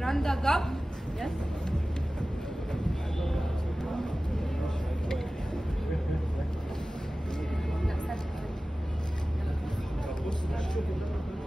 run the gap. Yes. Thank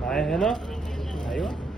나야 해나? 아이고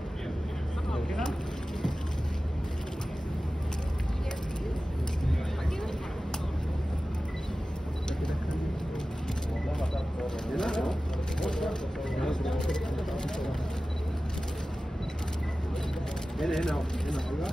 cái này nào thế nào đó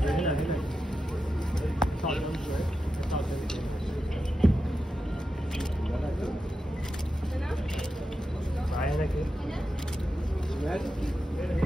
thế này thế này sọt xuống dưới sọt xuống Vai, né, aqui. Né?